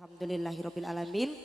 Alhamdulillahirabbil alamin.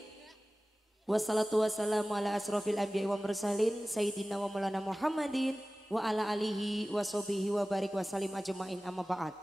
Wassalatu wassalamu ala asrofil anbiya wa mursalin sayyidina wa maulana Muhammadin wa ala alihi wa sobihi wa barik wa salim ajmain amma ba'd.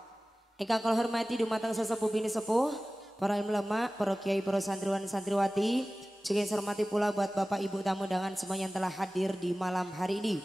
Engkang kalau hormati dumateng sesepuh bini sepuh, para ulama, para kiai, para santriwan santriwati, juga yang hormati pula buat Bapak Ibu tamu dengan semua yang telah hadir di malam hari ini.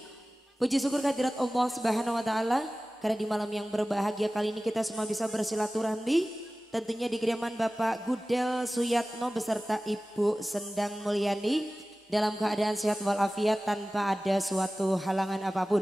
Puji syukur kehadirat Allah Subhanahu wa taala karena di malam yang berbahagia kali ini kita semua bisa bersilaturahmi tentunya di kediaman Bapak Gudel Suyatno beserta Ibu Sendang Mulyani dalam keadaan sehat walafiat tanpa ada suatu halangan apa pun.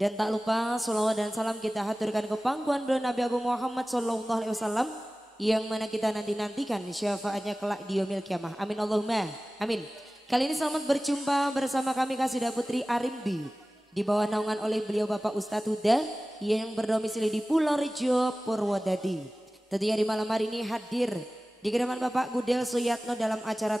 Dan tak lupa salawat dan salam kita haturkan ke pangkuan beliau Nabi Agung Muhammad Sallallahu Alaihi Wasallam yang mana kita nanti nantikan syafaatnya kelak di yomil kiamah. Amin Allahumma. Amin. Kali ini selamat berjumpa bersama kami Kasidah Putri Arimbi di bawah naungan oleh beliau Bapak Ustadz Huda yang berdomisili di Pulau Rejo Purwodadi. Tentunya di malam hari ini hadir di kediaman Bapak Gudel Suyatno dalam acara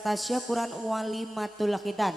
tasyakuran wali matul khitan.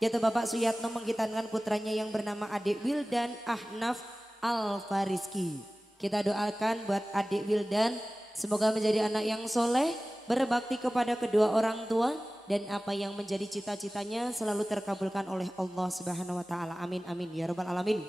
Yaitu Bapak Suyatno menghitankan putranya yang bernama Adik Wildan Ahnaf Al-Fariski. Kita doakan buat Adik Wildan semoga menjadi anak yang soleh, berbakti kepada kedua orang tua dan apa yang menjadi cita-citanya selalu terkabulkan oleh Allah Subhanahu wa taala. Amin amin ya rabbal alamin.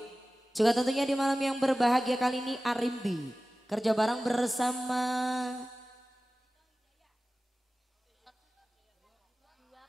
Juga tentunya di malam yang berbahagia kali ini Arimbi kerja bareng bersama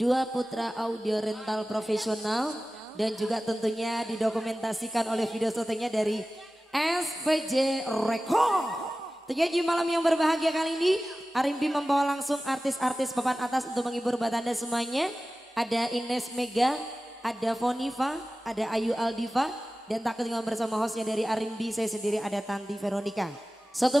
dua putra audio rental profesional dan juga tentunya didokumentasikan oleh video fotonya dari SPJ Record. Tentunya di malam yang berbahagia kali ini Arimbi membawa langsung artis-artis papan atas untuk menghibur buat anda semuanya. Ada Ines Mega, ada Foniva, ada Ayu Aldiva, dan tak ketinggalan bersama hostnya dari Arimbi saya sendiri ada Tanti Veronica. Satu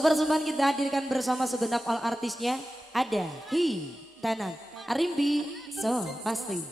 persembahan kita hadirkan bersama segenap all artisnya. Ada Hi, Tanan, Arimbi, So, pasti.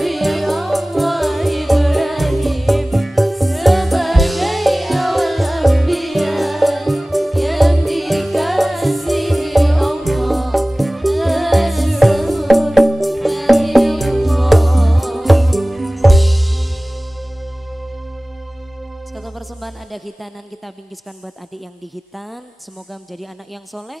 Hitanan kita bingkiskan buat adik yang dihitan. Semoga menjadi anak yang soleh